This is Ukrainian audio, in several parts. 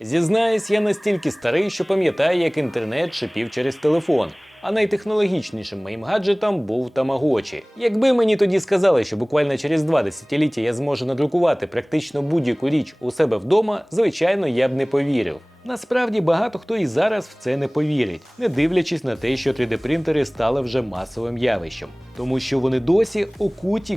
Зізнаюсь, я настільки старий, що пам'ятаю, як інтернет шипів через телефон. А найтехнологічнішим моїм гаджетом був Тамагочі. Якби мені тоді сказали, що буквально через два десятиліття я зможу надрукувати практично будь-яку річ у себе вдома, звичайно, я б не повірив. Насправді багато хто і зараз в це не повірить, не дивлячись на те, що 3D-принтери стали вже масовим явищем, тому що вони досі окуті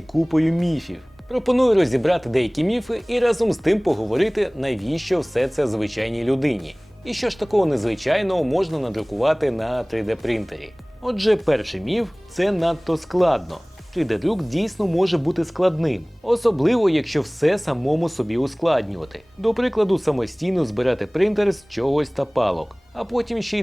купою міфів. Пропоную розібрати деякі міфи і разом з тим поговорити, навіщо все це звичайній людині. І що ж такого незвичайного можна надрукувати на 3D принтері. Отже, перший міф це надто складно. 3D-друк дійсно може бути складним, особливо якщо все самому собі ускладнювати. До прикладу, самостійно збирати принтер з чогось та палок, а потім ще й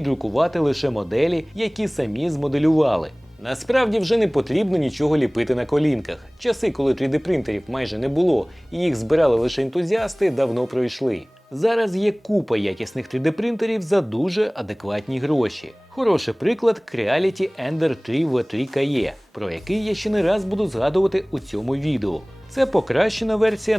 друкувати лише моделі, які самі змоделювали. Насправді вже не потрібно нічого ліпити на колінках. Часи, коли 3D-принтерів майже не було і їх збирали лише ентузіасти, давно пройшли. Зараз є купа якісних 3D-принтерів за дуже адекватні гроші. Хороший приклад Creality Ender 3 V3 KE, про який я ще не раз буду згадувати у цьому відео. Це покращена версія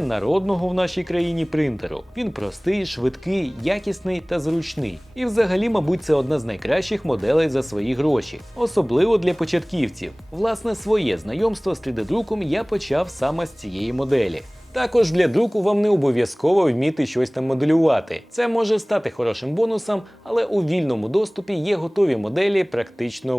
народного в нашій країні принтеру. Він простий, швидкий, якісний та зручний. І взагалі, мабуть, це одна з найкращих моделей за свої гроші, особливо для початківців. Власне, своє знайомство з 3D-друком я почав саме з цієї моделі. Також для друку вам не обов'язково вміти щось там моделювати. Це може стати хорошим бонусом, але у вільному доступі є готові моделі практично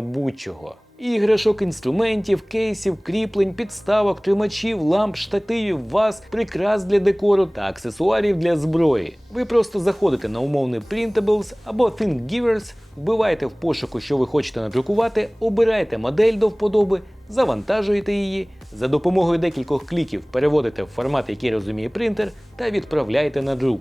будь-чого. Іграшок, інструментів, кейсів, кріплень, підставок, тримачів, ламп, штативів, ваз, прикрас для декору та аксесуарів для зброї. Ви просто заходите на умовний Printables або Thingiverse, вбиваєте в пошуку, що ви хочете надрукувати, обираєте модель до вподоби, завантажуєте її, за допомогою декількох кліків переводите в формат, який розуміє принтер, та відправляєте на друк.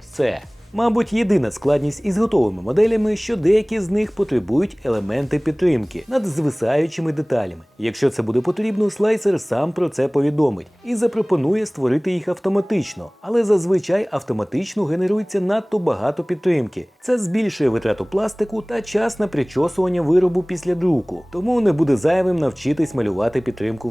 Все. Мабуть, єдина складність із готовими моделями, що деякі з них потребують елементи підтримки над звисаючими деталями. Якщо це буде потрібно, слайсер сам про це повідомить і запропонує створити їх автоматично, але зазвичай автоматично генерується надто багато підтримки. Це збільшує витрату пластику та час на причосування виробу після друку, тому не буде зайвим навчитись малювати підтримку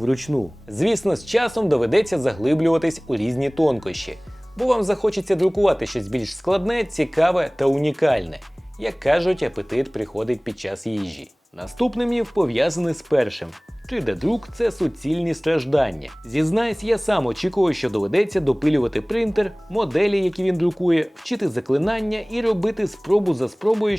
вручну. Звісно, з часом доведеться заглиблюватись у різні тонкощі бо вам захочеться друкувати щось більш складне, цікаве та унікальне. Як кажуть, апетит приходить під час їжі. Наступний міф пов'язаний з першим. 3D-друк це суцільні страждання. Зізнаюсь, я сам очікував, що доведеться допилювати принтер, моделі, які він друкує, вчити заклинання і робити спробу за спробою,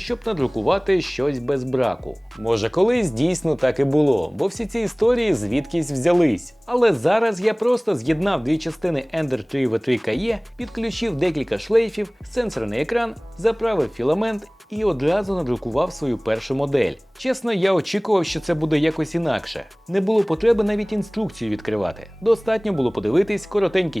щоб надрукувати щось без браку. Може, колись дійсно так і було, бо всі ці історії звідкись взялись. Але зараз я просто з'єднав дві частини Ender 3 v 3 KE, підключив декілька шлейфів, сенсорний екран, заправив філамент і одразу надрукував свою першу модель. Чесно, я очікував, що це буде якось інакше. Не було потреби навіть інструкцію відкривати. Достатньо було подивитись коротеньке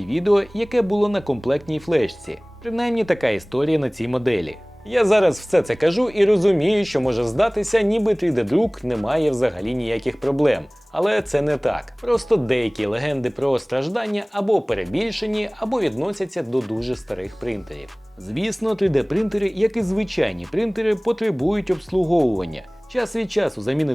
відео, яке було на комплектній флешці. Принаймні така історія на цій моделі. Я зараз все це кажу і розумію, що може здатися, ніби 3D-друк не має взагалі ніяких проблем. Але це не так. Просто деякі легенди про страждання або перебільшені, або відносяться до дуже старих принтерів. Звісно, 3D-принтери, як і звичайні принтери, потребують обслуговування. Час від часу заміни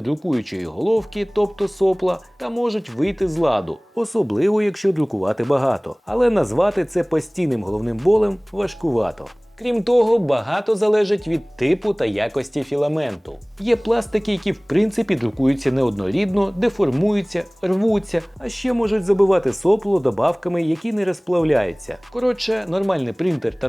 друкуючої головки, тобто сопла, та можуть вийти з ладу, особливо якщо друкувати багато. Але назвати це постійним головним болем важкувато. Крім того, багато залежить від типу та якості філаменту. Є пластики, які в принципі друкуються неоднорідно, деформуються, рвуться, а ще можуть забивати сопло добавками, які не розплавляються. Коротше, нормальний принтер та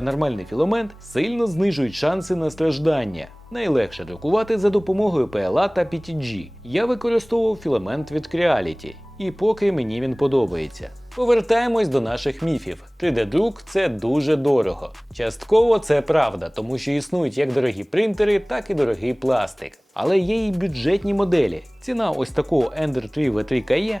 нормальний філамент сильно знижують шанси на страждання. Найлегше друкувати за допомогою PLA та PTG. Я використовував філамент від Creality, і поки мені він подобається. Повертаємось до наших міфів. 3D-друк це дуже дорого. Частково це правда, тому що існують як дорогі принтери, так і дорогий пластик. Але є і бюджетні моделі. Ціна ось такого Ender 3 V3 KE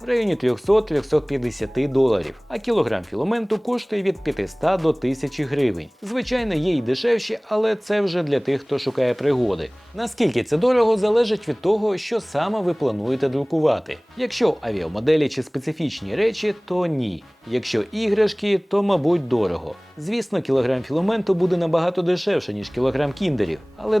в районі 300-350 доларів, а кілограм філаменту коштує від 500 до 1000 гривень. Звичайно, є і дешевші, але це вже для тих, хто шукає пригоди. Наскільки це дорого, залежить від того, що саме ви плануєте друкувати. Якщо авіамоделі чи специфічні речі, то ні. Якщо іграшки, то мабуть дорого. Звісно, кілограм філоменту буде набагато дешевше, ніж кілограм кіндерів, але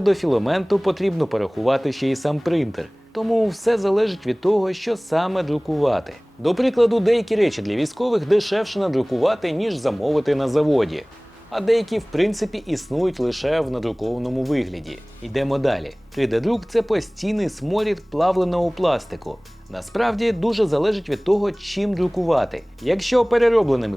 до філоменту потрібно порахувати ще й сам принтер. Тому все залежить від того, що саме друкувати. До прикладу, деякі речі для військових дешевше надрукувати, ніж замовити на заводі. А деякі в принципі існують лише в надрукованому вигляді. Йдемо далі. 3D-друк це постійний сморід плавленого пластику. Насправді дуже залежить від того, чим друкувати. Якщо переробленими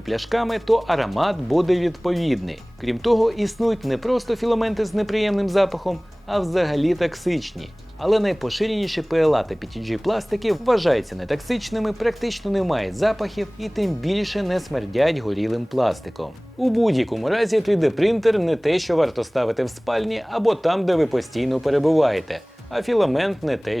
пляшками, то аромат буде відповідний. Крім того, існують не просто філаменти з неприємним запахом, а взагалі токсичні. Але найпоширеніші PLA та PTG пластики вважаються нетоксичними, практично не мають запахів і тим більше не смердять горілим пластиком. У будь-якому разі 3D принтер не те, що варто ставити в спальні або там, де ви постійно перебуваєте, а філамент не те,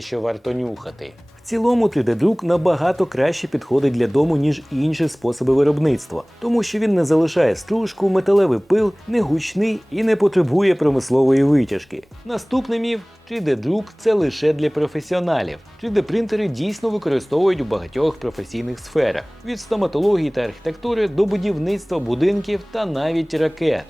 що варто нюхати. В цілому 3D-друк набагато краще підходить для дому, ніж інші способи виробництва, тому що він не залишає стружку, металевий пил, не гучний і не потребує промислової витяжки. Наступний міф 3D-друк це лише для професіоналів. 3D-принтери дійсно використовують у багатьох професійних сферах: від стоматології та архітектури до будівництва будинків та навіть ракет.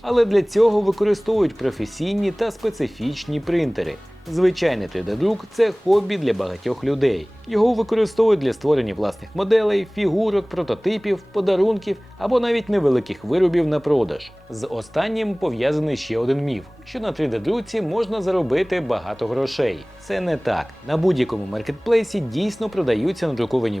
Але для цього використовують професійні та специфічні принтери. Звичайний 3D-друк це хобі для багатьох людей. Його використовують для створення власних моделей, фігурок, прототипів, подарунків або навіть невеликих виробів на продаж. З останнім пов'язаний ще один міф, що на 3D-друці можна заробити багато грошей. Це не так. На будь-якому маркетплейсі дійсно продаються надруковані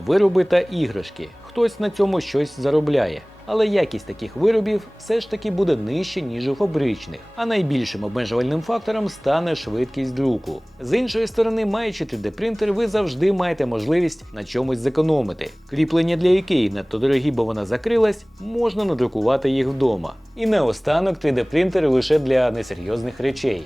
вироби та іграшки. Хтось на цьому щось заробляє. Але якість таких виробів все ж таки буде нижче, ніж у фабричних. А найбільшим обмежувальним фактором стане швидкість друку. З іншої сторони, маючи 3D-принтер, ви завжди маєте можливість на чомусь зекономити. Кріплення для Ікеї надто дорогі, бо вона закрилась, можна надрукувати їх вдома. І наостанок 3D-принтер лише для несерйозних речей.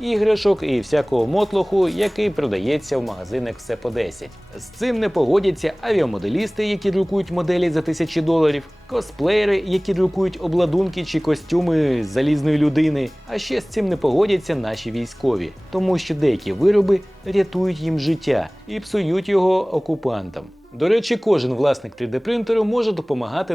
Іграшок і всякого мотлоху, який продається в магазинах все по 10. З цим не погодяться авіамоделісти, які друкують моделі за тисячі доларів, косплеєри, які друкують обладунки чи костюми залізної людини. А ще з цим не погодяться наші військові, тому що деякі вироби рятують їм життя і псують його окупантам. До речі, кожен власник 3D принтеру може допомагати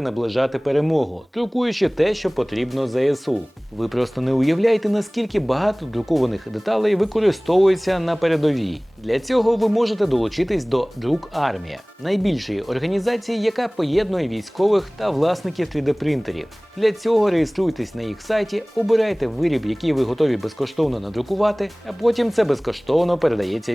наближати перемогу, друкуючи те, що потрібно ЗСУ. Ви просто не уявляєте, наскільки багато друкованих деталей використовується на передовій. Для цього ви можете долучитись до Друк Армія, найбільшої організації, яка поєднує військових та власників 3D принтерів. Для цього реєструйтесь на їх сайті, обирайте виріб, який ви готові безкоштовно надрукувати, а потім це безкоштовно передається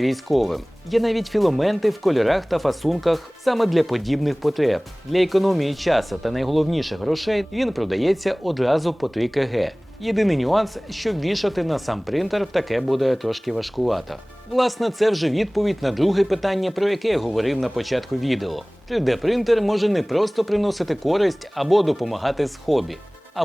військовим. Є навіть філаменти в кольорах та фасунках саме для подібних потреб. Для економії часу та найголовніше грошей він продається одразу по 3 кг. Єдиний нюанс, що вішати на сам принтер таке буде трошки важкувато. Власне, це вже відповідь на друге питання, про яке я говорив на початку відео. 3D принтер може не просто приносити користь або допомагати з хобі, а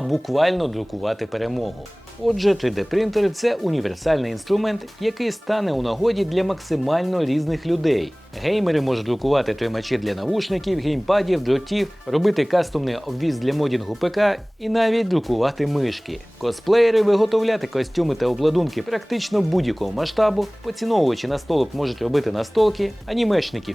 буквально друкувати перемогу. Отже, 3D принтер це універсальний інструмент, який стане у нагоді для максимально різних людей. Геймери можуть друкувати тримачі для навушників, геймпадів, дротів, робити кастомний обвіз для модінгу ПК і навіть друкувати мишки. Косплеєри виготовляти костюми та обладунки практично будь-якого масштабу, поціновувачі настолок можуть робити настолки, анімешники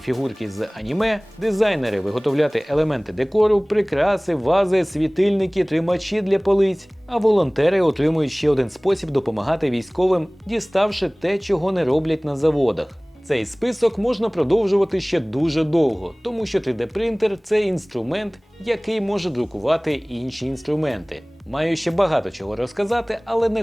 фігурки з аніме, дизайнери виготовляти елементи декору, прикраси, вази, світильники, тримачі для полиць. А волонтери отримують ще один спосіб допомагати військовим, діставши те, чого не роблять на заводах. Цей список можна продовжувати ще дуже довго, тому що 3D принтер це інструмент, який може друкувати інші інструменти. Маю ще багато чого розказати, але не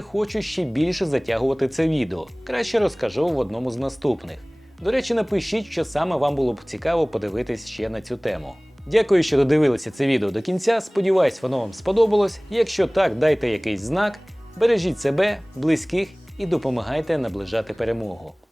хочу ще більше затягувати це відео. Краще розкажу в одному з наступних. До речі, напишіть, що саме вам було б цікаво подивитись ще на цю тему. Дякую, що додивилися це відео до кінця. Сподіваюсь, воно вам сподобалось. Якщо так, дайте якийсь знак. Бережіть себе, близьких і допомагайте наближати перемогу.